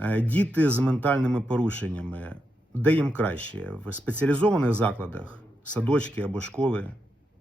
Е, Діти з ментальними порушеннями, де їм краще? В спеціалізованих закладах, садочки або школи,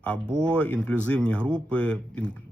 або інклюзивні групи,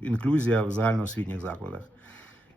інклюзія в загальноосвітніх закладах.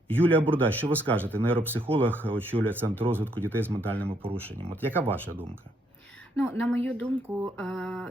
Юлія Бурда, що ви скажете? Нейропсихолог очолює центр розвитку дітей з ментальними порушеннями. От яка ваша думка? Ну, на мою думку, е,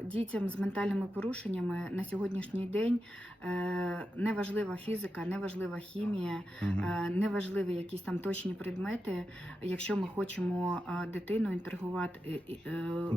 дітям з ментальними порушеннями на сьогоднішній день неважлива не важлива фізика, не важлива хімія, е, не важливі якісь там точні предмети. Якщо ми хочемо е, дитину інтегрувати, е,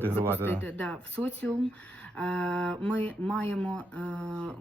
е, запустити да, в соціум, е, ми маємо е,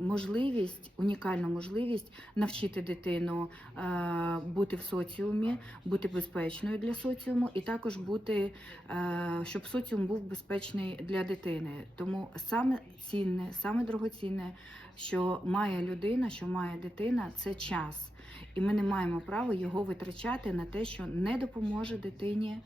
можливість, унікальну можливість навчити дитину е, бути в соціумі, бути безпечною для соціуму, і також бути, е, щоб соціум був безпечний для дитини. Тому саме цінне, саме дорогоцінне, що має людина, що має дитина, це час. І ми не маємо права його витрачати на те, що не допоможе дитині е,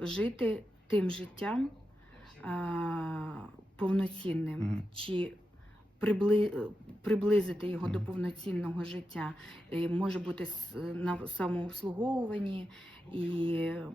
жити тим життям повноцінним Мгм. чи прибли, приблизити його до повноцінного життя. І може бути на самообслуговуванні, і е,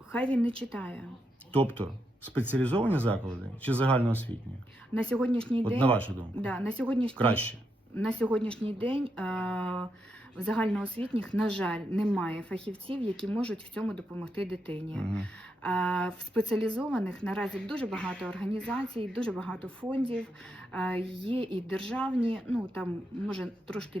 хай він не читає. Тобто спеціалізовані заклади чи загальноосвітні? На сьогоднішній От день на вашу думку, да, на сьогоднішній краще. на сьогоднішній день е, в загальноосвітніх, на жаль, немає фахівців, які можуть в цьому допомогти дитині. Мгм. А в спеціалізованих наразі дуже багато організацій, дуже багато фондів. е, Є і державні, ну там може трошки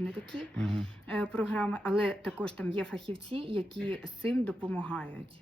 не такі е, програми, але також там є фахівці, які з цим допомагають.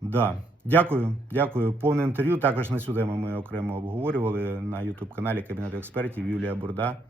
Да, дякую, дякую. Повне інтерв'ю. Також на цю тему ми окремо обговорювали на Ютуб каналі Кабінету експертів Юлія Бурда.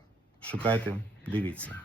Шукайте, дивіться.